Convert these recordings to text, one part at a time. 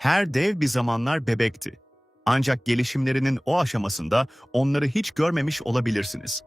Her dev bir zamanlar bebekti. Ancak gelişimlerinin o aşamasında onları hiç görmemiş olabilirsiniz.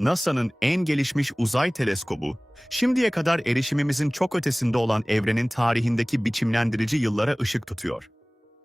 NASA'nın en gelişmiş uzay teleskobu, şimdiye kadar erişimimizin çok ötesinde olan evrenin tarihindeki biçimlendirici yıllara ışık tutuyor.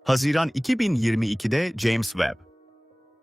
Haziran 2022'de James Webb.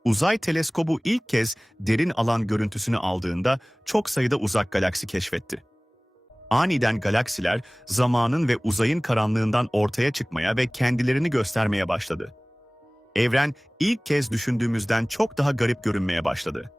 Uzay teleskobu ilk kez derin alan görüntüsünü aldığında çok sayıda uzak galaksi keşfetti. Aniden galaksiler zamanın ve uzayın karanlığından ortaya çıkmaya ve kendilerini göstermeye başladı. Evren ilk kez düşündüğümüzden çok daha garip görünmeye başladı.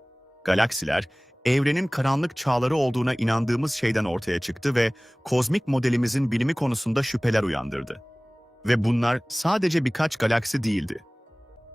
Galaksiler, evrenin karanlık çağları olduğuna inandığımız şeyden ortaya çıktı ve kozmik modelimizin bilimi konusunda şüpheler uyandırdı. Ve bunlar sadece birkaç galaksi değildi.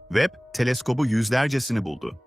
Webb, teleskobu yüzlercesini buldu.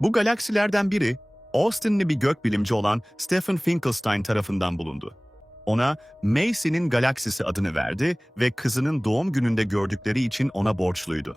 Bu galaksilerden biri, Austin'li bir gökbilimci olan Stephen Finkelstein tarafından bulundu. Ona Macy'nin galaksisi adını verdi ve kızının doğum gününde gördükleri için ona borçluydu.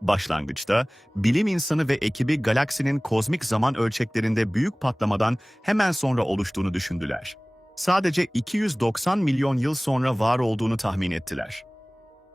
Başlangıçta bilim insanı ve ekibi galaksinin kozmik zaman ölçeklerinde büyük patlamadan hemen sonra oluştuğunu düşündüler. Sadece 290 milyon yıl sonra var olduğunu tahmin ettiler.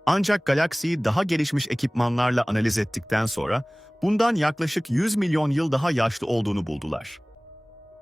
Ancak galaksiyi daha gelişmiş ekipmanlarla analiz ettikten sonra bundan yaklaşık 100 milyon yıl daha yaşlı olduğunu buldular.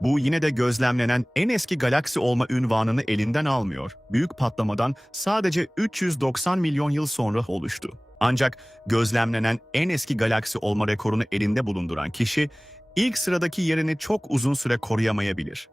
Bu yine de gözlemlenen en eski galaksi olma ünvanını elinden almıyor. Büyük patlamadan sadece 390 milyon yıl sonra oluştu. Ancak gözlemlenen en eski galaksi olma rekorunu elinde bulunduran kişi ilk sıradaki yerini çok uzun süre koruyamayabilir.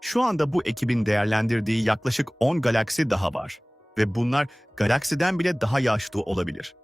Şu anda bu ekibin değerlendirdiği yaklaşık 10 galaksi daha var ve bunlar galaksiden bile daha yaşlı olabilir.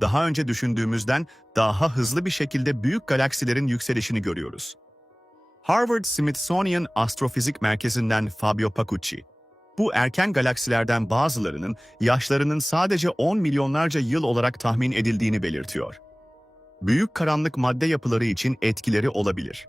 Daha önce düşündüğümüzden daha hızlı bir şekilde büyük galaksilerin yükselişini görüyoruz. Harvard Smithsonian Astrofizik Merkezi'nden Fabio Pacucci, bu erken galaksilerden bazılarının yaşlarının sadece 10 milyonlarca yıl olarak tahmin edildiğini belirtiyor. Büyük karanlık madde yapıları için etkileri olabilir.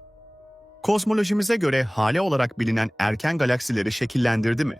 Kozmolojimize göre hale olarak bilinen erken galaksileri şekillendirdi mi?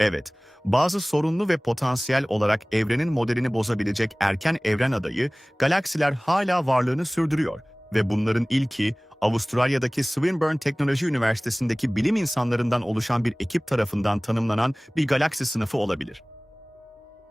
Evet, bazı sorunlu ve potansiyel olarak evrenin modelini bozabilecek erken evren adayı, galaksiler hala varlığını sürdürüyor ve bunların ilki Avustralya'daki Swinburne Teknoloji Üniversitesi'ndeki bilim insanlarından oluşan bir ekip tarafından tanımlanan bir galaksi sınıfı olabilir.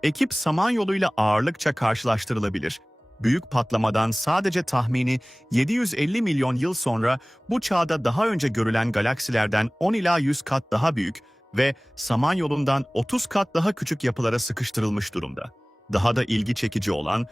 Ekip Samanyolu'yla ağırlıkça karşılaştırılabilir. Büyük patlamadan sadece tahmini 750 milyon yıl sonra bu çağda daha önce görülen galaksilerden 10 ila 100 kat daha büyük ve Samanyolu'ndan 30 kat daha küçük yapılara sıkıştırılmış durumda. Daha da ilgi çekici olan,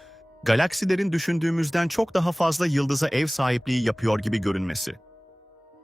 galaksilerin düşündüğümüzden çok daha fazla yıldıza ev sahipliği yapıyor gibi görünmesi.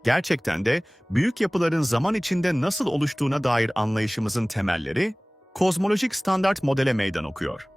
Gerçekten de büyük yapıların zaman içinde nasıl oluştuğuna dair anlayışımızın temelleri, kozmolojik standart modele meydan okuyor.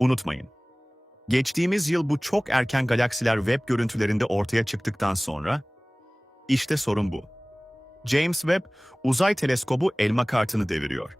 Unutmayın, geçtiğimiz yıl bu çok erken galaksiler web görüntülerinde ortaya çıktıktan sonra, işte sorun bu. James Webb, uzay teleskobu elma kartını deviriyor.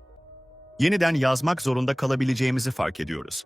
Yeniden yazmak zorunda kalabileceğimizi fark ediyoruz.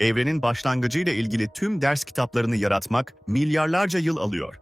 Evrenin başlangıcıyla ilgili tüm ders kitaplarını yaratmak milyarlarca yıl alıyor.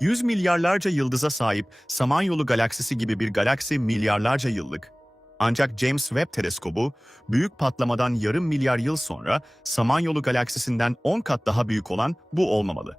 Yüz milyarlarca yıldıza sahip Samanyolu galaksisi gibi bir galaksi milyarlarca yıllık. Ancak James Webb teleskobu, büyük patlamadan yarım milyar yıl sonra Samanyolu galaksisinden 10 kat daha büyük olan bu olmamalı.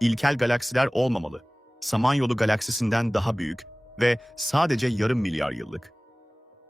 İlkel galaksiler olmamalı. Samanyolu galaksisinden daha büyük ve sadece yarım milyar yıllık.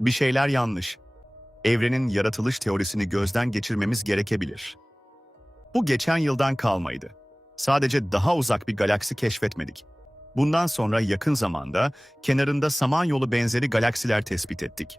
Bir şeyler yanlış. Evrenin yaratılış teorisini gözden geçirmemiz gerekebilir. Bu geçen yıldan kalmaydı. Sadece daha uzak bir galaksi keşfetmedik. Bundan sonra yakın zamanda kenarında Samanyolu benzeri galaksiler tespit ettik.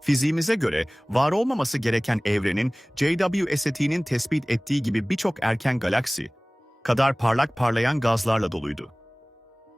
Fiziğimize göre var olmaması gereken evrenin JWST'nin tespit ettiği gibi birçok erken galaksi kadar parlak parlayan gazlarla doluydu.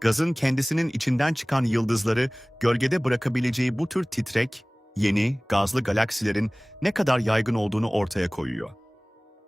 Gazın kendisinin içinden çıkan yıldızları gölgede bırakabileceği bu tür titrek, yeni, gazlı galaksilerin ne kadar yaygın olduğunu ortaya koyuyor.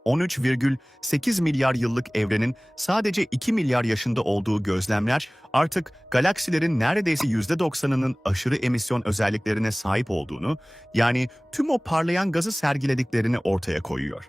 13,8 milyar yıllık evrenin sadece 2 milyar yaşında olduğu gözlemler artık galaksilerin neredeyse %90'ının aşırı emisyon özelliklerine sahip olduğunu, yani tüm o parlayan gazı sergilediklerini ortaya koyuyor.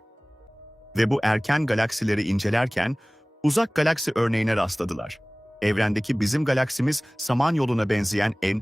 Ve bu erken galaksileri incelerken uzak galaksi örneğine rastladılar. Evrendeki bizim galaksimiz Samanyolu'na benzeyen en,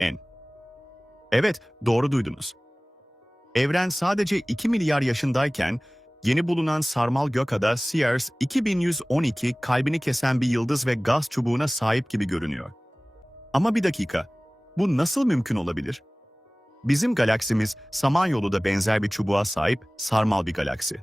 en. Evet, doğru duydunuz. Evren sadece 2 milyar yaşındayken, yeni bulunan sarmal gökada Sears 2112 kalbini kesen bir yıldız ve gaz çubuğuna sahip gibi görünüyor. Ama bir dakika, bu nasıl mümkün olabilir? Bizim galaksimiz Samanyolu da benzer bir çubuğa sahip sarmal bir galaksi.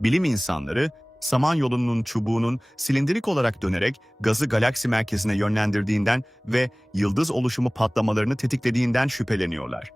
Bilim insanları Samanyolu'nun çubuğunun silindirik olarak dönerek gazı galaksi merkezine yönlendirdiğinden ve yıldız oluşumu patlamalarını tetiklediğinden şüpheleniyorlar.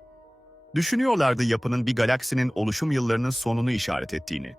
Düşünüyorlardı yapının bir galaksinin oluşum yıllarının sonunu işaret ettiğini.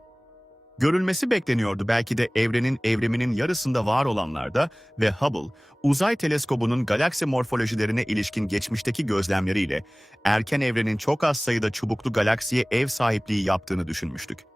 Görülmesi bekleniyordu belki de evrenin evriminin yarısında var olanlarda ve Hubble, uzay teleskobunun galaksi morfolojilerine ilişkin geçmişteki gözlemleriyle erken evrenin çok az sayıda çubuklu galaksiye ev sahipliği yaptığını düşünmüştük.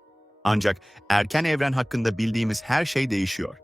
Ancak erken evren hakkında bildiğimiz her şey değişiyor.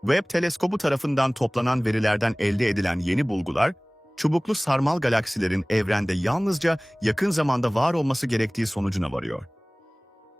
Webb teleskobu tarafından toplanan verilerden elde edilen yeni bulgular, çubuklu sarmal galaksilerin evrende yalnızca yakın zamanda var olması gerektiği sonucuna varıyor.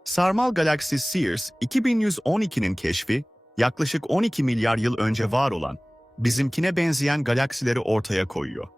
Sarmal galaksi Sears 2112'nin keşfi, yaklaşık 12 milyar yıl önce var olan, bizimkine benzeyen galaksileri ortaya koyuyor.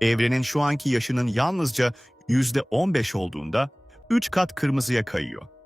Evrenin şu anki yaşının yalnızca %15 olduğunda 3 kat kırmızıya kayıyor.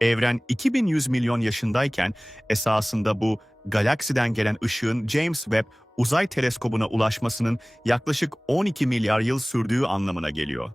Evren 2100 milyon yaşındayken esasında bu galaksiden gelen ışığın James Webb uzay teleskobuna ulaşmasının yaklaşık 12 milyar yıl sürdüğü anlamına geliyor.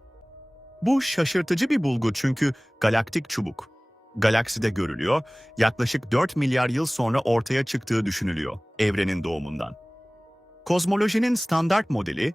Bu şaşırtıcı bir bulgu çünkü galaktik çubuk galakside görülüyor, yaklaşık 4 milyar yıl sonra ortaya çıktığı düşünülüyor evrenin doğumundan. Kozmolojinin standart modeli,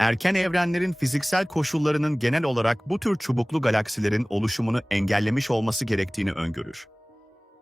erken evrenlerin fiziksel koşullarının genel olarak bu tür çubuklu galaksilerin oluşumunu engellemiş olması gerektiğini öngörür.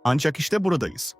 Ancak işte buradayız.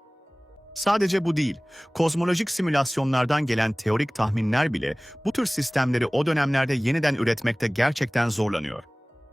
Sadece bu değil, kozmolojik simülasyonlardan gelen teorik tahminler bile bu tür sistemleri o dönemlerde yeniden üretmekte gerçekten zorlanıyor.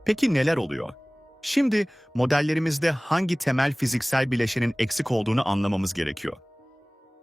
Peki neler oluyor? Şimdi modellerimizde hangi temel fiziksel bileşenin eksik olduğunu anlamamız gerekiyor.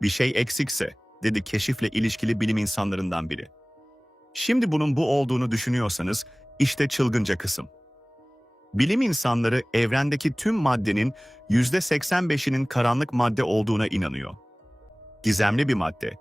Bir şey eksikse, dedi keşifle ilişkili bilim insanlarından biri. Şimdi bunun bu olduğunu düşünüyorsanız, işte çılgınca kısım. Bilim insanları evrendeki tüm maddenin %85'inin karanlık madde olduğuna inanıyor. Gizemli bir madde,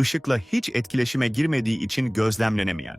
ışıkla hiç etkileşime girmediği için gözlemlenemeyen.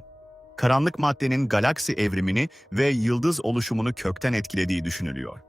Karanlık maddenin galaksi evrimini ve yıldız oluşumunu kökten etkilediği düşünülüyor.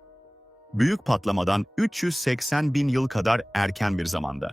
Büyük patlamadan 380 bin yıl kadar erken bir zamanda.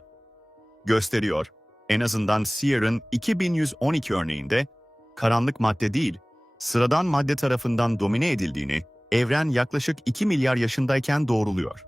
Gösteriyor, en azından Sear'ın 2112 örneğinde, karanlık madde değil, sıradan madde tarafından domine edildiğini, evren yaklaşık 2 milyar yaşındayken doğruluyor.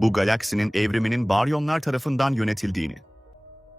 Bu galaksinin evriminin baryonlar tarafından yönetildiğini.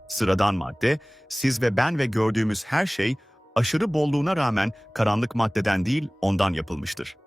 Sıradan madde, siz ve ben ve gördüğümüz her şey aşırı bolluğuna rağmen karanlık maddeden değil ondan yapılmıştır.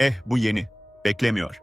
Eh bu yeni, beklemiyor.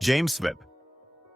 James Webb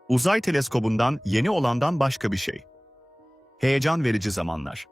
Uzay teleskobundan yeni olandan başka bir şey. Heyecan verici zamanlar.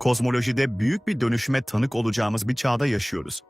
Kozmolojide büyük bir dönüşüme tanık olacağımız bir çağda yaşıyoruz.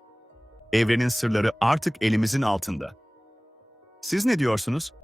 Evrenin sırları artık elimizin altında. Siz ne diyorsunuz?